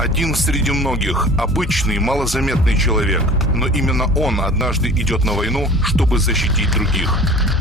Один среди многих, обычный, малозаметный человек. Но именно он однажды идет на войну, чтобы защитить других.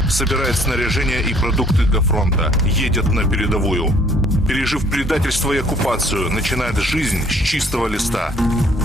Собирает снаряжение и продукты для фронта. Едет на передовую. Пережив предательство и оккупацию, начинает жизнь с чистого листа.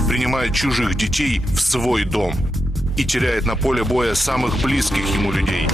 Принимает чужих детей в свой дом. И теряет на поле боя самых близких ему людей.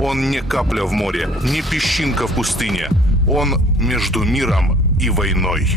Он не капля в море, не песчинка в пустыне. Он между миром и войной.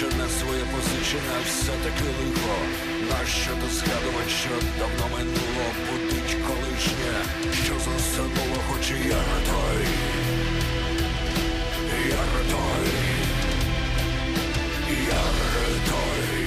Тихо, не своє позичення, все-таки лихо. Нащо то згадувати, що давно минуло, будить колишнє, що засинуло, хоч і я не той. Я не той. Я не той.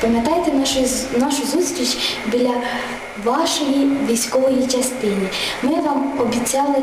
Пам'ятаєте нашу, нашу зустріч біля вашої військової частини. Ми вам обіцяли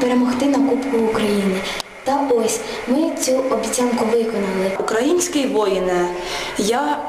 перемогти на Кубку України. Та ось ми цю обіцянку виконали. Український воїне, я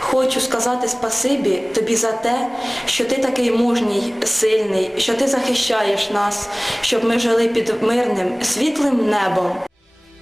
хочу сказати спасибі тобі за те, що ти такий мужній, сильний, що ти захищаєш нас, щоб ми жили під мирним, світлим небом.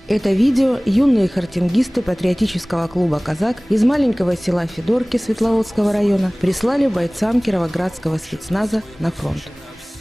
Это видео юные хартингисты патриотического клуба «Казак» из маленького села Федорки Светловодского района прислали бойцам Кировоградского спецназа на фронт.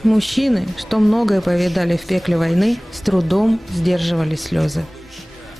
Мужчины, что многое повидали в пекле войны, с трудом сдерживали слезы.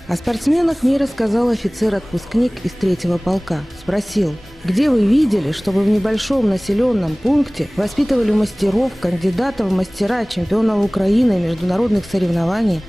О спортсменах мне рассказал офицер-отпускник из третьего полка. Спросил, где вы видели, чтобы в небольшом населенном пункте воспитывали мастеров, кандидатов мастера, чемпионов Украины международных соревнований?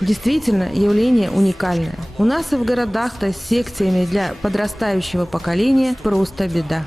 Действительно, явление уникальное. У нас и в городах-то с секциями для подрастающего поколения просто беда.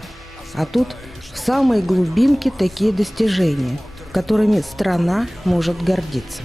А тут в самой глубинке такие достижения, которыми страна может гордиться.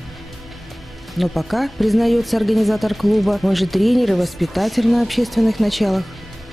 Но пока, признается организатор клуба, он же тренер и воспитатель на общественных началах,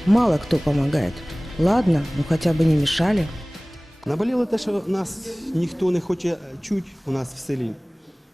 мало кто помогает. Ладно, ну хотя бы не мешали. Наболіло те, що нас ніхто не хоче чути у нас в селі.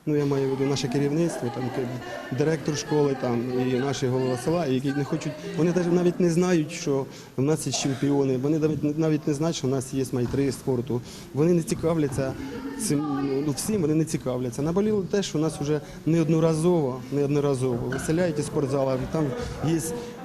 Ну, я маю в виду наше керівництво, там директор школи, там і наші голова села, які не хочуть. Вони навіть не знають, що в нас є чемпіони. Вони навіть навіть не знають, що в нас є майстри спорту. Вони не цікавляться цим. Ну всім вони не цікавляться. Наболіло те, що нас вже неодноразово, неодноразово виселяють із спортзалів. І там є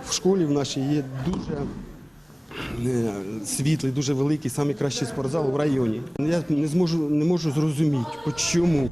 в школі в нашій є дуже е, світлий, дуже великий, найкращий спортзал в районі. Я не зможу не можу зрозуміти, чому.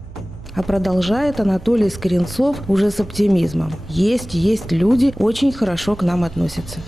А продолжает Анатолий Скоренцов уже с оптимизмом. Есть, есть люди, очень хорошо к нам относятся.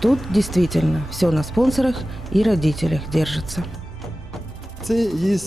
Тут действительно все на спонсорах и родителях держится. Це є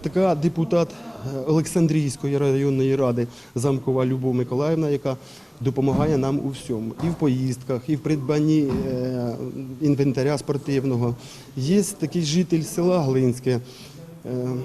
така депутат е, Олександрійської районної ради замкова Любов Миколаївна, яка допомагає нам у всьому. І в поїздках, і в придбанні е, інвентаря спортивного. Є такий житель села Глинське,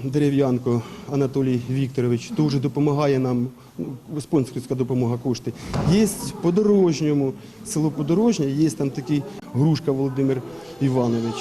дерев'янко Анатолій Вікторович, теж допомагає нам, ну, спонсорська допомога кошти. Є в Подорожньому, село Подорожнє, є там такий Грушка Володимир Іванович.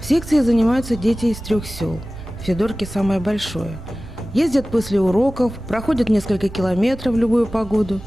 В секции занимаются дети из трех сел. В Федорке самое большое. Ездят после уроков, проходят несколько километров в любую погоду.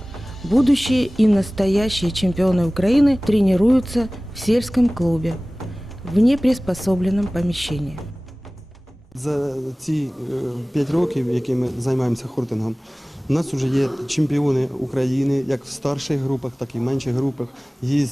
Будущие и настоящие чемпионы Украины тренируются в сельском клубе в неприспособленном помещении. За ці е, п'ять років, які ми займаємося хортингом, у нас вже є чемпіони України як в старших групах, так і в менших групах. Є е,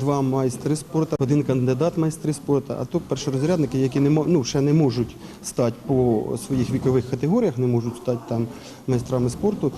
два майстри спорту, один кандидат майстри спорту, а то першорозрядники, які не ну, ще не можуть стати по своїх вікових категоріях, не можуть стати там майстрами спорту,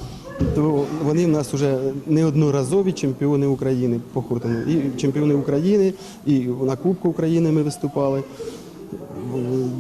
то вони в нас вже неодноразові чемпіони України по хортингу. І чемпіони України, і на Кубку України ми виступали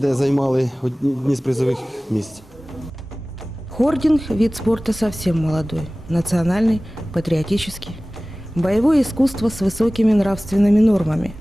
де займали одні з призових місць. Хординг – вид спорта совсем молодой, национальный, патриотический. Боевое искусство с высокими нравственными нормами.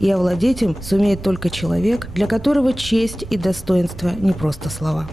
И овладеть им сумеет только человек, для которого честь и достоинство не просто слова.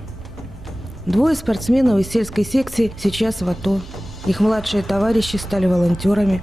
Двое спортсменов из сельской секции сейчас в АТО. Их младшие товарищи стали волонтерами.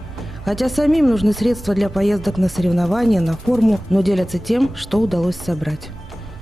Хотя самим нужны средства для поездок на соревнования, на форму, но делятся тем, что удалось собрать.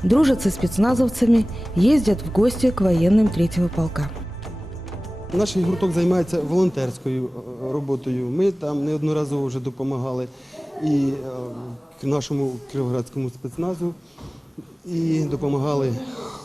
Дружат со спецназовцами, ездят в гости к военным третьего полка. Наш гурток займається волонтерською е, роботою. Ми там неодноразово вже допомагали і е, нашому кіровоградському спецназу і допомагали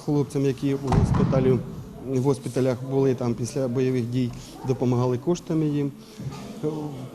хлопцям, які в госпіталі в госпіталях були там після бойових дій, допомагали коштами їм.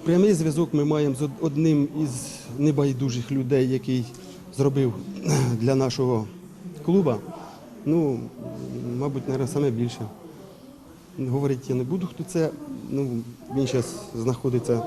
Прямий зв'язок ми маємо з одним із небайдужих людей, який зробив для нашого клуба. Ну, мабуть, наверное, саме більше. Говорити я не буду, хто це. Ну, він зараз знаходиться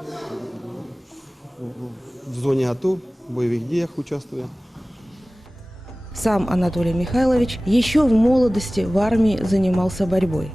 в зоні АТО, в бойових діях участвує. Сам Анатолий Михайлович еще в молодости в армии занимался борьбой.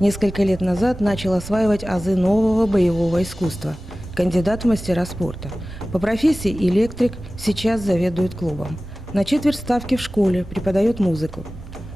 Несколько лет назад начал осваивать азы нового боевого искусства. Кандидат в мастера спорта. По профессии электрик сейчас заведует клубом. На четверть ставки в школе преподает музыку.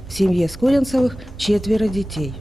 В семье Скоренцевых четверо детей.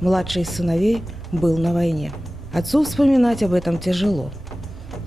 Младший из сыновей был на войне. Отцу вспоминать об этом тяжело.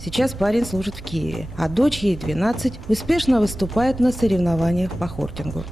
Сейчас парень служит в Киеве, а дочь ей 12 успешно выступает на соревнованиях по хортингу.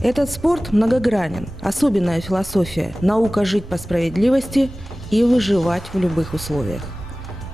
Этот спорт многогранен. Особенная философия – наука жить по справедливости и выживать в любых условиях.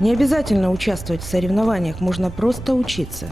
Не обязательно участвовать в соревнованиях, можно просто учиться.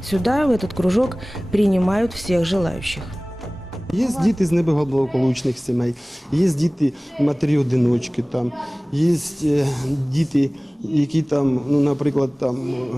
Сюда, в этот кружок, принимают всех желающих. Є діти з неблагополучних сімей, є діти матері-одиночки, там, є е, діти, які там, ну, наприклад, там, е,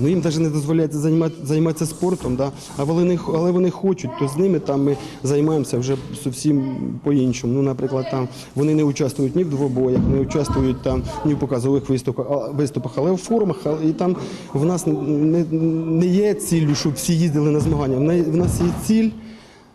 ну, їм навіть не дозволяється займати, займатися спортом, да? а вони, але вони хочуть, то з ними там ми займаємося вже зовсім по-іншому. Ну, наприклад, там вони не участвують ні в двобоях, не участвують там ні в показових виступах, виступах, але в формах. І там в нас не, не є ціллю, щоб всі їздили на змагання. В нас є ціль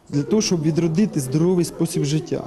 для того, щоб відродити здоровий спосіб життя.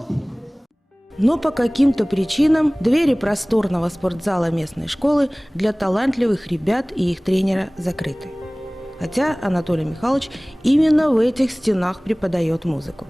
Но по каким-то причинам двери просторного спортзала местной школы для талантливых ребят и их тренера закрыты. Хотя Анатолий Михайлович именно в этих стенах преподает музыку.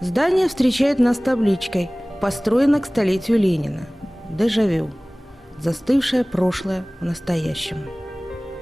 Здание встречает нас табличкой «Построено к столетию Ленина». Дежавю. Застывшее прошлое в настоящем.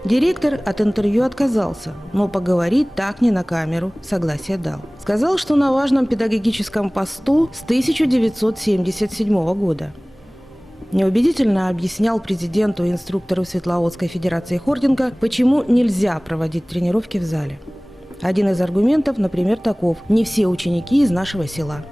Директор от интервью отказался, но поговорить так не на камеру согласие дал. Сказал, что на важном педагогическом посту с 1977 года. Неубедительно объяснял президенту и инструктору Светловодской Федерации Хординга, почему нельзя проводить тренировки в зале. Один из аргументов, например, таков – не все ученики из нашего села.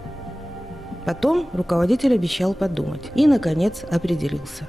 Потом руководитель обещал подумать и, наконец, определился.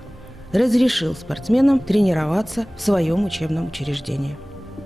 Разрешил спортсменам тренироваться в своем учебном учреждении.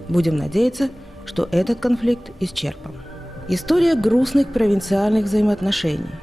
Будем надеяться, что этот конфликт исчерпан. История грустных провинциальных взаимоотношений.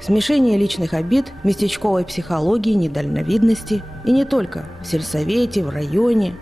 Смешение личных обид, местечковой психологии, недальновидности. И не только в сельсовете, в районе.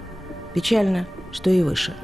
Печально, что и выше.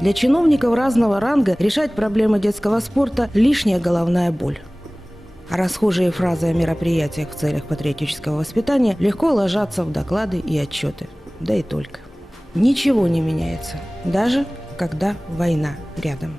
Для чиновников разного ранга решать проблемы детского спорта – лишняя головная боль. А расхожие фразы о мероприятиях в целях патриотического воспитания легко ложатся в доклады и отчеты. Да и только. Ничего не меняется, даже когда война рядом.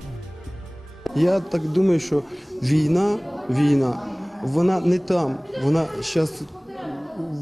Я так думаю, що війна, війна, вона не там, вона зараз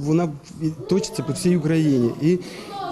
вона точиться по всій Україні. І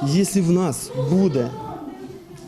якщо в нас буде,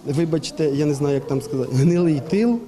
вибачте, я не знаю, як там сказати, гнилий тил,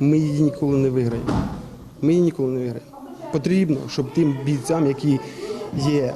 ми її ніколи не виграємо. Ми її ніколи не виграємо. Потрібно, щоб тим бійцям, які є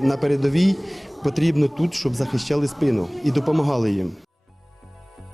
на передовій, потрібно тут, щоб захищали спину і допомагали їм.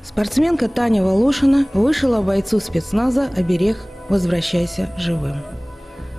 Спортсменка Таня Волошина вышила бойцу спецназа оберег «Возвращайся живым».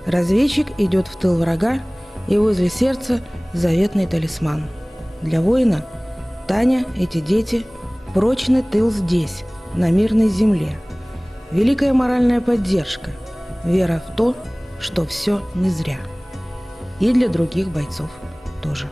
Разведчик идет в тыл врага, и возле сердца заветный талисман. Для воина Таня, эти дети, прочный тыл здесь, на мирной земле. Великая моральная поддержка, вера в то, что все не зря. И для других бойцов тоже.